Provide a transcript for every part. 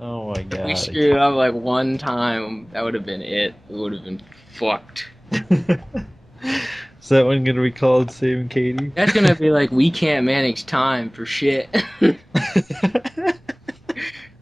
Oh my god. we screwed up like one time, that would have been it. We would have been fucked. Is that one gonna be called Saving Katey? That's gonna be like we can't manage time for shit.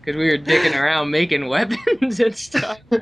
Because we were dicking around making weapons and stuff. we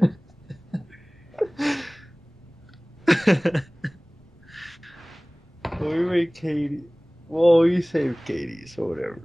made Katey. Well, we saved Katey, so whatever.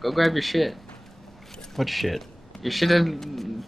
Go grab your shit. What shit? You should have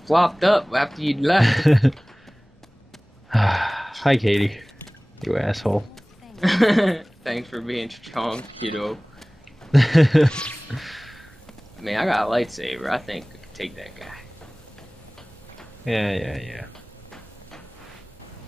flopped up after you'd left. Hi, Katey. You asshole. Thanks for being strong, kiddo. Man, I got a lightsaber. I think I could take that guy. yeah, yeah, yeah.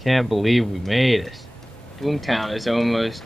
Can't believe we made it. Boomtown is almost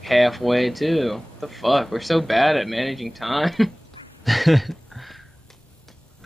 halfway too. What the fuck? We're so bad at managing time.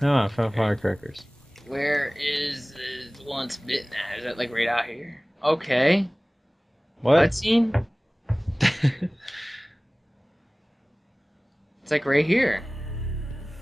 Ah, oh, I found firecrackers. Where is is once bitten at? Is that like right out here? Okay. What? Cutscene? It's like right here.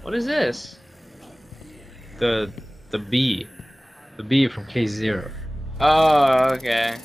What is this? the the bee. The bee from K Zero. Oh, okay.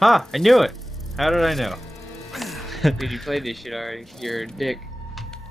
Ha! I knew it! How did I know? Did you play this shit already? You're a dick.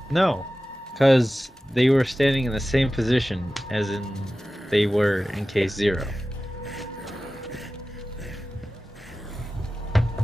No. Because they were standing in the same position as in they were in case zero.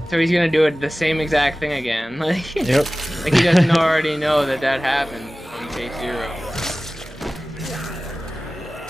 So he's gonna do it the same exact thing again. Like, Yep. like he doesn't already know that that happened on case zero.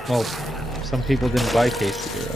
Well, some people didn't buy case zero.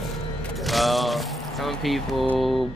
Well, some people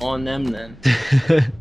on them then.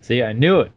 See, I knew it.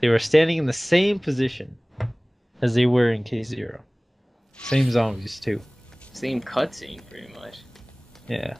They were standing in the same position as they were in case zero. Same zombies too. Same cutscene, pretty much. Yeah.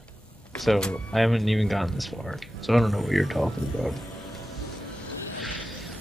So I haven't even gotten this far. So I don't know what you're talking about.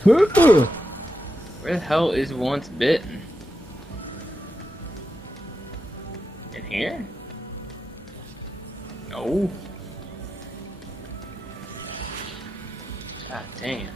Where the hell is once bitten? In here? No. God damn.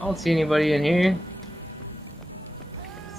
I don't see anybody in here.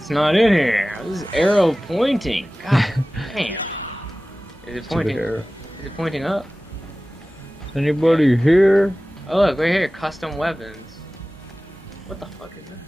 Not in here. This is arrow pointing. God damn. Is it pointing? Is it pointing up? Anybody here? Oh look, right here, custom weapons. What the fuck is that?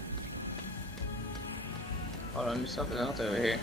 Hold on, there's something else over here.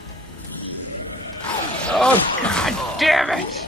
Oh god damn it!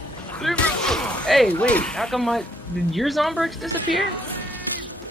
Hey, wait, how come my did your Zombrex disappear?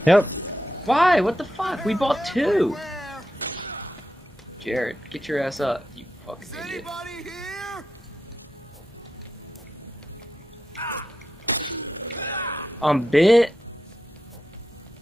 Yep. Why? What the fuck? We bought two. Jared, get your ass up, you fucking idiot. I'm bit.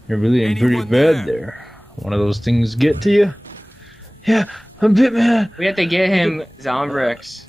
You're really in pretty bad there? there. One of those things get to you. Yeah, I'm bit man. We have to get him Zombrex.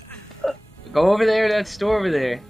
Go over there to that store over there.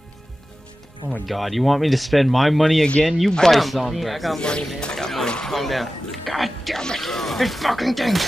Oh my god, you want me to spend my money again? You buy got some. money, I got money, man. I got money. Calm down. God damn it! This fucking things.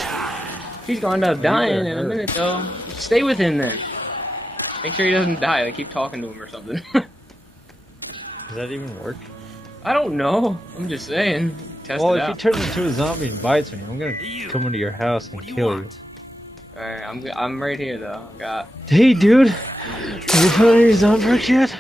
He's gonna end up dying in a minute, though. Stay with him then. Make sure he doesn't die. Like keep talking to him or something. Does that even work? I don't know. I'm just saying. Test well, it if he turns into a zombie and bites me, I'm gonna come into your house and you kill you. All right, I'm I'm right here though. I got. Hey, dude. Have you found any Zombrex yet?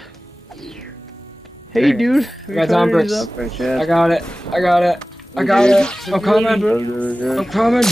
Hey, Hey, dude. Have I you got found any Zombrex. Zombrex I got it. I got it. I got it. I'm coming. I'm coming.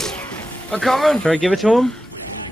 Oh, I'm coming. Should I give it to him?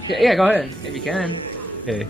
Yeah, yeah, go ahead if you can. Okay.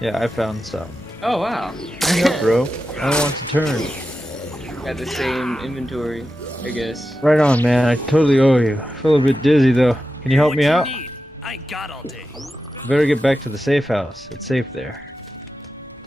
Yeah, I found some. Oh wow. Hang up, Bro, I don't want to turn. Got the same inventory, I guess. Right on, man. I totally owe you. I feel a bit dizzy, though. Can you help What me you out? need? I got all day. Better get back to the safe house. It's safe there.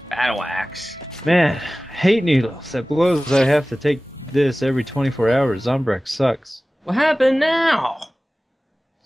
Battle axe. Man, hate needles. That blows I have to take this every 24 hours. Zombrex sucks. What happened now?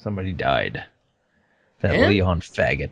Somebody died. That? Leon faggot.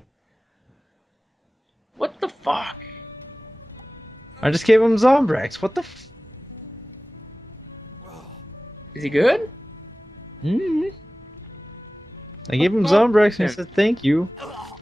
What the fuck? I just gave him Zombrex. What the f- Is he good? mm I gave him Zombrex and I said thank you.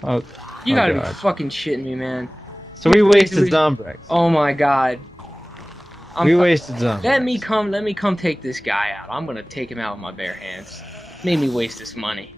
Oh, You Oh, gotta God. be fucking shitting me, man. so we wasted wasted- Zombrex. Oh my god. I'm, we wasted Zombrex. let me come. Let me come take this guy out. I'm gonna take him out with my bare hands. Made me waste this money.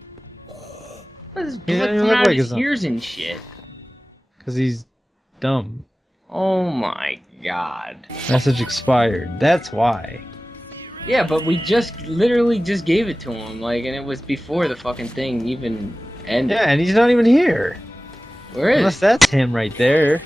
He blood coming out like of his ears and shit. Because he's dumb. Oh my god. Message expired. That's why. Yeah, but we just literally just gave it to him, like, and it was before the fucking thing even ended. Yeah, and he's not even here. Where is? Unless that's him right there.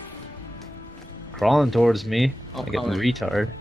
Crawling towards me. Oh, like a retard.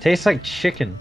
Tastes like chicken.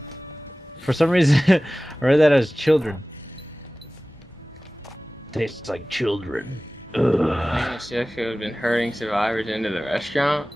For some reason, I read that as children. Tastes like children. Ugh. Man, chef who had been herding survivors into the restaurant.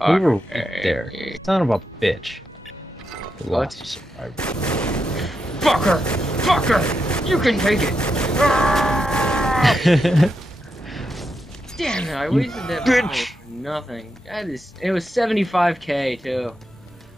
We were right Okay. there. Son of a bitch. We What? lost a survivor. Fucker! Fucker! You can take it! Damn it, I wasted that bitch. money nothing. That is, it was 75k too.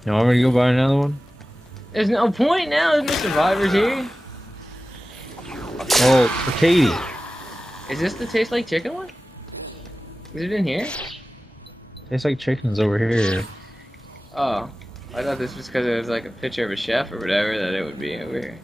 you want me to go buy another one? There's no point now, there's no survivors here. Oh, for Katey. Is this the taste like chicken one? Is it in here? Tastes like chicken's over here. Oh, I thought this was because it was like a picture of a chef or whatever that it would be over here.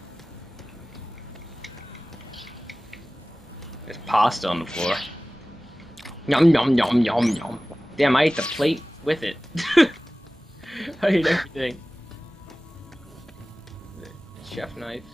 There's pasta on the floor. Yum yum yum yum yum. Damn, I ate the plate with it. I ate everything. Chef knife.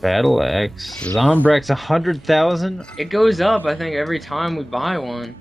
Battle Axe. Zombrex 100,000? It goes up, I think, every time we buy one.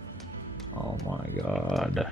Oh my god.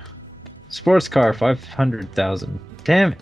Sports car 500,000. Damn it.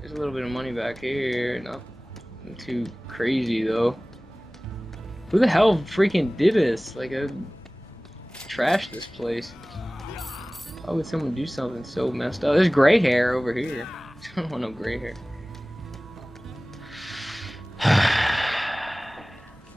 There's a little bit of money back here. Nothing too crazy though. Who the hell freaking did this? Like, I trashed this place. Why would someone do something so messed up? There's gray hair over here. I don't want no gray hair.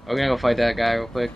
We're gonna go fight that guy real quick.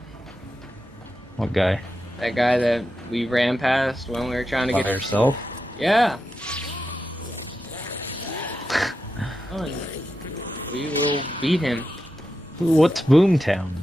what guy? That guy that we ran past when we were trying to By get. herself? Yeah. We will beat him. What's Boomtown?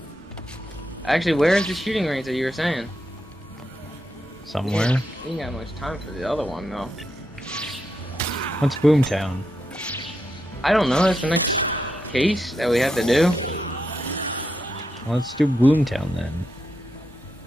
Actually, where is the shooting range that you were saying? Somewhere? We ain't got much time for the other one though. What's Boomtown? I don't know. That's the next case that we have to do. Let's do Boomtown then.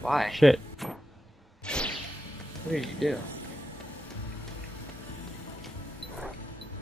Why? Shit. What did you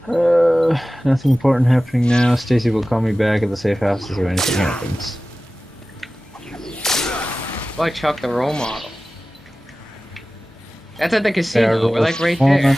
do? Uh, nothing important happening now. Stacey will call me back at the safe house if anything happens. Why Chuck the role model? That's at the casino. We're like right there.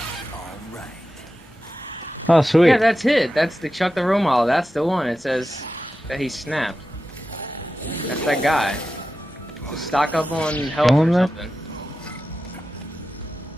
Oh, sweet. Yeah, that's it. That's the Chuck the role model. That's the one. It says that he snapped. That's that guy. Just stock up on health Kill or something.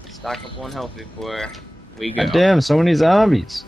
Stock up on health before we go. God damn, so many zombies.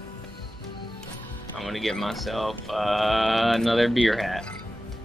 I'm gonna get myself uh, another beer hat.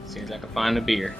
Soon as I can find a beer.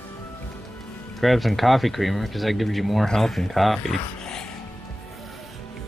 Grab some coffee creamer because that gives you more health than coffee.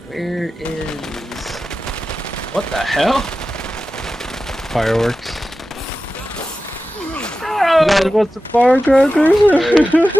Where is? What the hell? Fireworks. You guys want some firecrackers?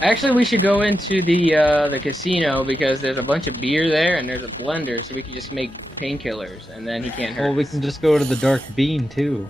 Actually, we should go into the uh, the casino because there's a bunch of beer there and there's a blender, so we can just make painkillers, and then he can't hurt. well, we can just go to the dark bean too.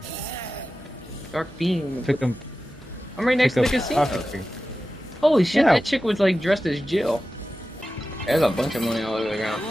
Dark bean. Pick 'em- I'm right next to the casino. coffee. Holy shit! Yeah. That chick was like dressed as Jill. There's a bunch of money all over the ground.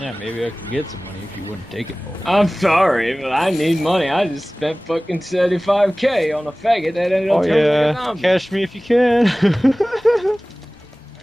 Yeah, maybe I could get some money if you wouldn't take it all. I'm sorry, but I need money. I just spent fucking 75k on a faggot that ended up Oh turning into a yeah, zombie. cash me if you can. I'm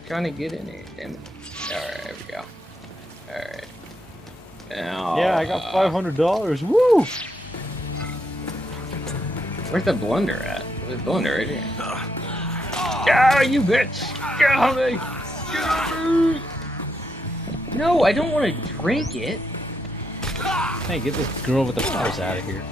trying to get in here, damn it. Alright, there we go. Alright. Now. yeah, I got uh, five hundred dollars. Woo! Where's the blunder at? There's blunder right here. Ah, you bitch! Get on me! Get on me! No, I don't want to drink it. Hey, get this girl with the powers out of here.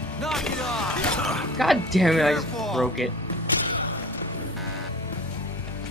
God damn it, I just broke it.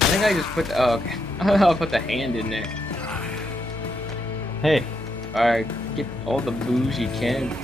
I think I just put the. Oh, okay. I'll put the hand in there. Hey, Alright, get all the booze you can.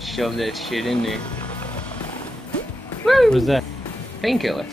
Shove that shit in there. what Woo! is that? Painkiller.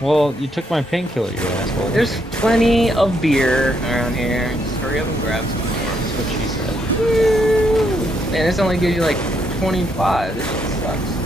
Well, you took my painkiller, you asshole. There's plenty of beer around here. Just hurry up and grab some more. That's what she said. Man, this only gives you like 25. This shit sucks.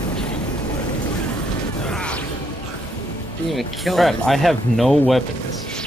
Didn't even kill Crap, him. I have no weapons.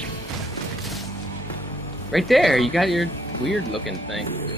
Right there, you got your weird looking thing.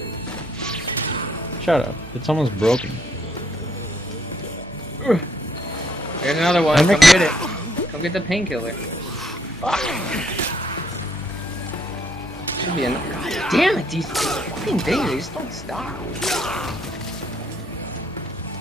Shut up. It's almost broken. There's another one. I'm Come get it. Get the painkiller. Fuck. Should be enough. Damn it, these fucking things, they just don't stop. Is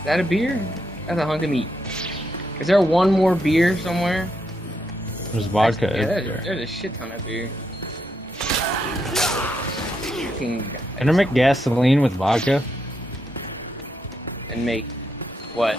that a beer? That's a hunk of meat. Is there one more beer somewhere? There's vodka Yeah, there's, there's a shit ton of beer. Fucking Can I make gasoline with vodka? and make what?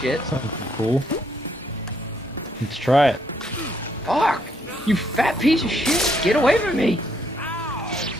Shit? Something cool. Let's try it. Fuck! You fat piece of shit! Get away from me!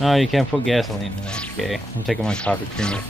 No, you can't put gasoline in that. Okay, I'm taking my coffee creamer.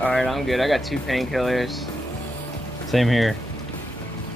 Alright, I'm good. I got two painkillers. Same here.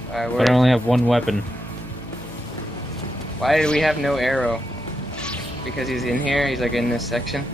Alright, But I only have one weapon. Why do we have no arrow? Because he's in here? He's like in this section?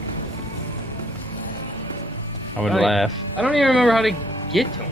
I would Right. laugh. I don't even remember how to get to him.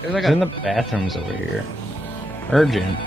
There's like He's a. in the bathrooms over here. Urgent.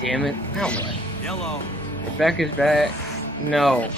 Damn it. Now what? Yellow. Rebecca's back. No.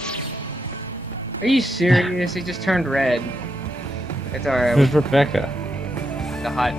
Are you serious? it just turned red. It's alright. Where's Rebecca? The hot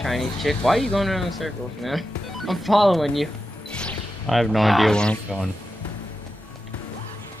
Chinese chick. Why are you going around in circles, man? I'm following you. I have no idea where I'm going.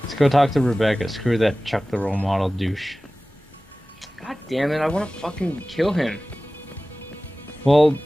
Let's go talk to Rebecca. Screw that Chuck the role model douche. God damn it, I want to fucking kill him. Well,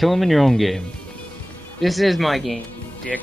kill him in your own game. This is my game, you dick.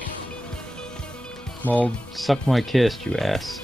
Well, suck my kiss, you ass.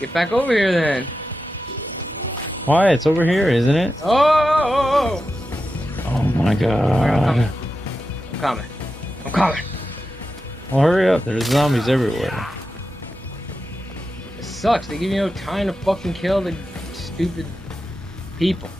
Get back over here then. Why? It's over here, isn't it? Oh! oh, oh, Oh, oh. oh my I'm god. coming. I'm coming. I'm coming. Well, hurry up. There's zombies everywhere. It sucks. They give you no time to fucking kill the stupid people.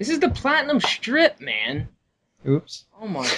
This is the platinum strip, man. Oops. Oh my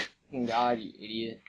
god, you idiot.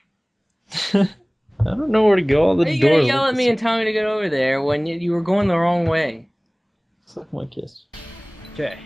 I don't know where to go. All the How you doors. gonna yell at me and tell me to get over there when you, you were going the wrong way? Suck my kiss. Okay.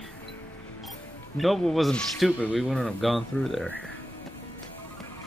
Noble wasn't stupid. We wouldn't have gone through there.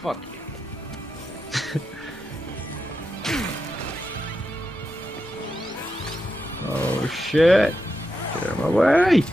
Fuck you. Oh shit! Get out of my way!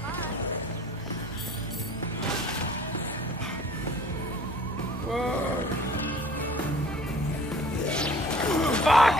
Fuck!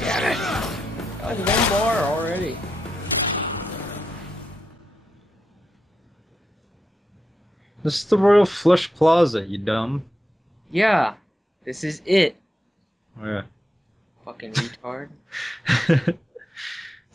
Damn it! That was one bar already. This is the Royal Flush Plaza, you dumb. Yeah, this is it. Oh, yeah. Fucking retard.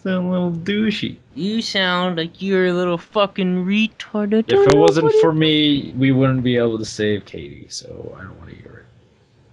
Sound a little douchey. You sound like you're a little fucking retard. If it wasn't for me, we wouldn't be able to save Katey, so I don't want to hear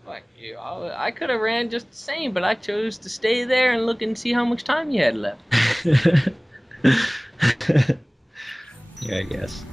Fuck you. I, I could have ran just the same, but I chose to stay there and look and see how much time you had left. yeah, I guess.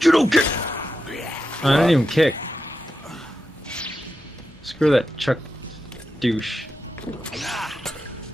You don't kick! I didn't even kick. Screw that Chuck douche.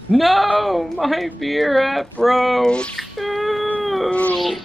No, my beer hat broke. No.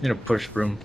Need a push broom.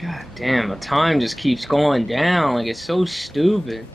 God damn, the time just keeps going down. Like it's so stupid.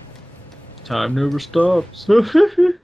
Time never stops.